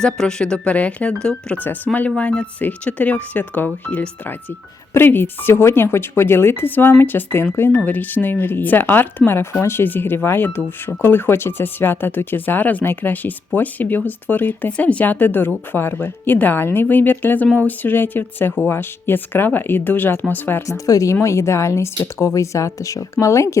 Запрошую до перегляду процесу малювання цих чотирьох святкових ілюстрацій. Привіт! Сьогодні я хочу поділитися з вами частинкою новорічної мрії. Це арт-марафон, що зігріває душу. Коли хочеться свята тут і зараз, найкращий спосіб його створити це взяти до рук фарби. Ідеальний вибір для зимових сюжетів це гуаш, яскрава і дуже атмосферна. Створімо ідеальний святковий затишок. Маленькі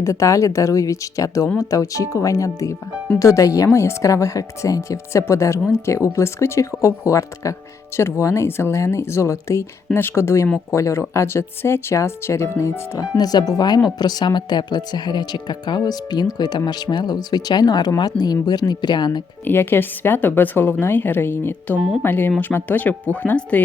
деталі дарують відчуття дому та очікування дива. Додаємо яскравих акцентів. Це подарунки у блискучих обгортках. Червоний, зелений, золотий. Не шкодуємо кольору, адже це час чарівництва. Не забуваємо про саме тепле це гаряче какао з пінкою та маршмеллоу, звичайно, ароматний імбирний пряник. Яке ж свято без головної героїні, тому малюємо шматочок пухнастої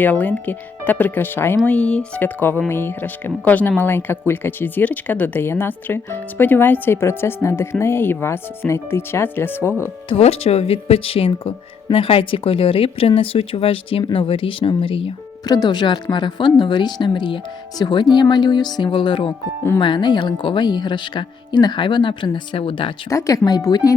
ялинки та прикрашаємо її святковими іграшками. Кожна маленька кулька чи зірочка додає настрою. Сподіваюся, цей процес надихне і вас знайти час для свого творчого відпочинку. Нехай ці кольори принесуть у ваш дім новорічну мрію. Продовжую арт-марафон Новорічна мрія. Сьогодні я малюю символи року. У мене ялинкова іграшка, і нехай вона принесе удачу. Так як майбутній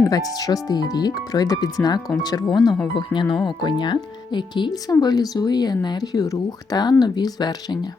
26-й рік пройде під знаком червоного вогняного коня, який символізує енергію, рух та нові звершення.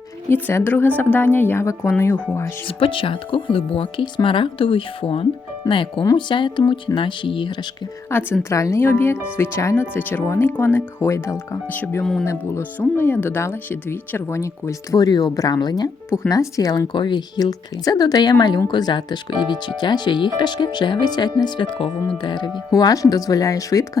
І це друге завдання я виконую гуашю. Спочатку глибокий смарагдовий фон, на якому сяятимуть наші іграшки. А центральний об'єкт, звичайно, це червоний коник гойдалка. Щоб йому не було сумно, я додала ще дві червоні кульки. Створюю обрамлення, пухнасті ялинкові гілки. Це додає малюнку затишку і відчуття, що іграшки вже висять на святковому дереві. Гуаш дозволяє швидко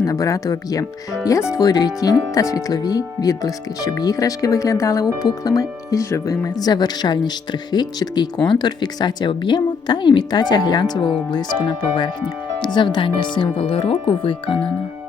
набирати об'єм. Я створюю тіні та світлові відблиски, щоб іграшки виглядали опуклими і живими. Завершальні штрихи, чіткий контур, фіксація об'єму та імітація глянцевого блиску на поверхні. Завдання символу року виконано.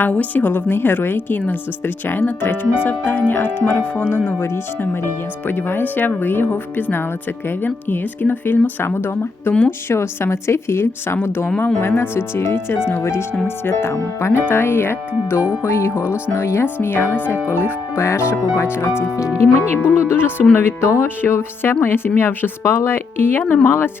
А ось і головний герой, який нас зустрічає на третьому завданні арт-марафону Новорічна Марія. Сподіваюся, ви його впізнали. Це Кевін із кінофільму Сам удома. Тому що саме цей фільм Сам удома у мене асоціюється з новорічними святами. Пам'ятаю, як довго і голосно я сміялася, коли вперше побачила цей фільм. І мені було дуже сумно від того, що вся моя сім'я вже спала, і я не мала з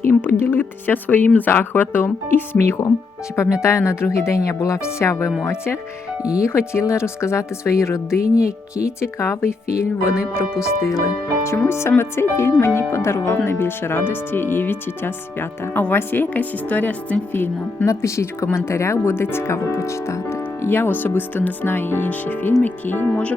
ким поділитися своїм захватом і сміхом. Чи пам'ятаю, на другий день я була вся в емоціях і хотіла розказати своїй родині, який цікавий фільм вони пропустили. Чомусь саме цей фільм мені подарував найбільше радості і відчуття свята. А у вас є якась історія з цим фільмом? Напишіть в коментарях, буде цікаво почитати. Я особисто не знаю інший фільм, який може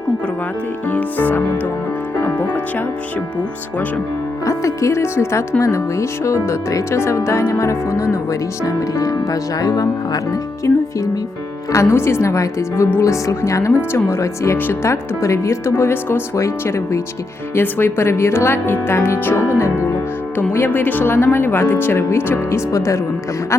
конкурувати із сам дома, або хоча б щоб був схожим. А такий результат у мене вийшов до третього завдання марафону Новорічна мрія. Бажаю вам гарних кінофільмів. А ну зізнавайтесь, ви були слухняними в цьому році? Якщо так, то перевірте обов'язково свої черевички. Я свої перевірила і там нічого не було. Тому я вирішила намалювати черевичок із подарунками. А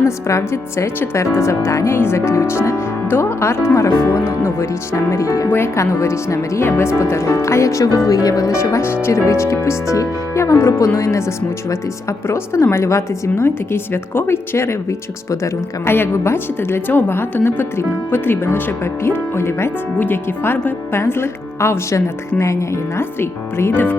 насправді це четверте завдання і заключне до арт-марафону Новорічна мрія. Бо яка новорічна мрія без подарунків? А якщо ви виявили, що ваші черевички пусті, я вам пропоную не засмучуватись, а просто намалювати зі мною такий святковий черевичок з подарунками. А як ви бачите, для цього багато не потрібно. Потрібен лише папір, олівець, будь-які фарби, пензлик. А вже натхнення і настрій прийде в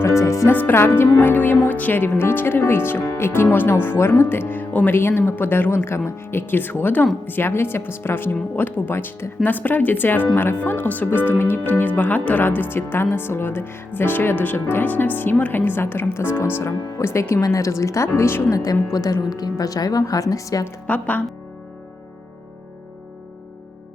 процесі. Насправді ми малюємо чарівний черевичок, який можна оформити омріяними подарунками, які згодом з'являться по-справжньому. От побачите. Насправді цей арт-марафон особисто мені приніс багато радості та насолоди, за що я дуже вдячна всім організаторам та спонсорам. Ось такий мене результат вийшов на тему подарунки. Бажаю вам гарних свят. Па-па!